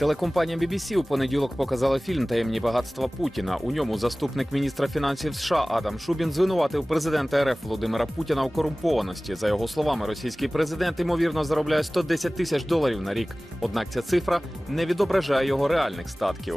Телекомпанія BBC у понеділок показала фільм Таємні багатства Путіна. У ньому заступник міністра фінансів США Адам Шубін звинуватив президента РФ Володимира Путіна у корумпованості. За його словами, російський президент ймовірно заробляє 110 тисяч доларів на рік. Однак ця цифра не відображає його реальних статків.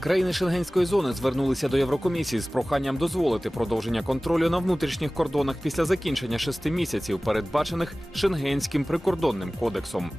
Країни Шенгенської зони звернулися до Єврокомісії з проханням дозволити продовження контролю на внутрішніх кордонах після закінчення шести місяців, передбачених Шенгенським прикордонним кодексом.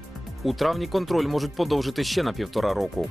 У травні контроль можуть подовжити ще на півтора року.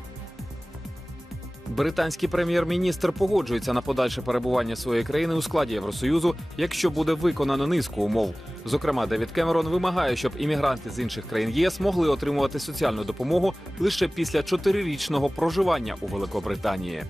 Британський прем'єр-міністр погоджується на подальше перебування своєї країни у складі Євросоюзу, якщо буде виконано низку умов. Зокрема, Девід Кемерон вимагає, щоб іммігранти з інших країн ЄС могли отримувати соціальну допомогу лише після чотирирічного проживання у Великобританії.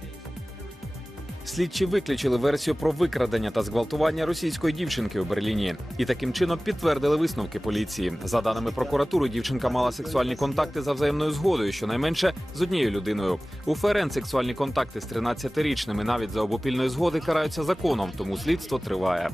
Слідчі виключили версію про викрадення та зґвалтування російської дівчинки у Берліні і таким чином підтвердили висновки поліції. За даними прокуратури, дівчинка мала сексуальні контакти за взаємною згодою, щонайменше з однією людиною. У ФРН сексуальні контакти з 13-річними навіть за обопільної згоди караються законом, тому слідство триває.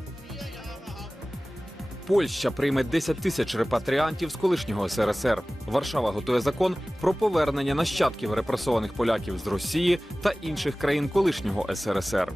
Польща прийме 10 тисяч репатріантів з колишнього СРСР. Варшава готує закон про повернення нащадків репресованих поляків з Росії та інших країн колишнього СРСР.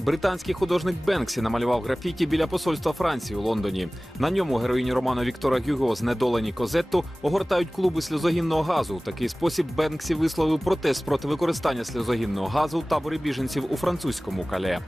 Британський художник Бенксі намалював графіті біля посольства Франції у Лондоні. На ньому героїні роману Віктора Гюго знедолені Козетту огортають клуби сльозогінного газу. У такий спосіб Бенксі висловив протест проти використання сльозогінного газу в таборі біженців у французькому кале.